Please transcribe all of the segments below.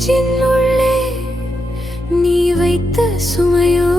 நெஞ்சின் உள்ளே நீ வைத்த சுமையோ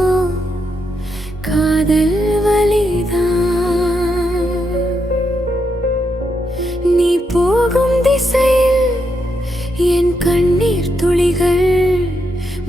காதல் வலிதான் நீ போகும் திசையில் என் கண்ணீர் துளிகள்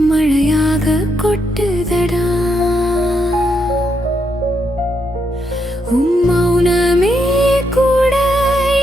மழையாக கொட்டுதடா. உம்மௌனமே கூட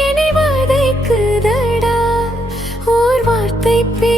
என்னை பாதைக்குதடா ஓர் வார்த்தை பே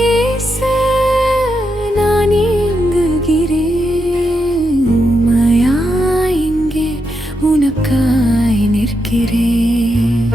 உனக்காய் நிற்கிறேன்.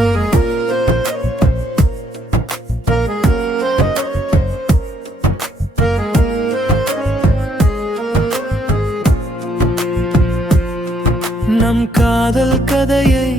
நம் காதல் கதையை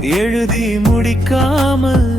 எழுதி முடிக்காமல்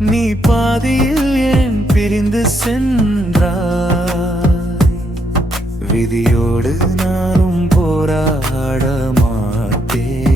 நீ பாதியில் ஏன் பிரிந்து சென்றாய்? விதியோடு நானும் போராட மாட்டேன்.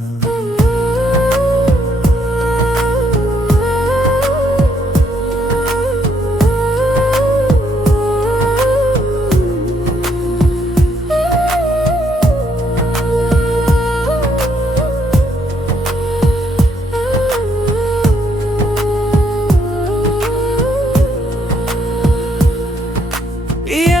Yeah.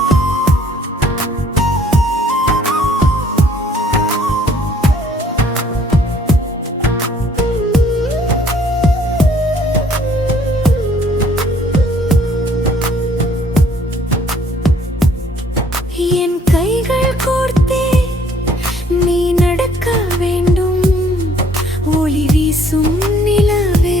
வீசும் நிலவே.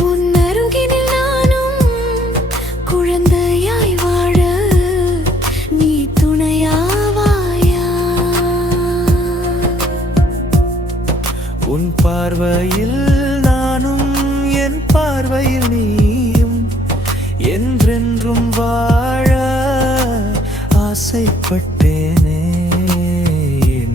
உன் அருகினில் நானும் குழந்தையாய் வாழ நீ பார்வையில்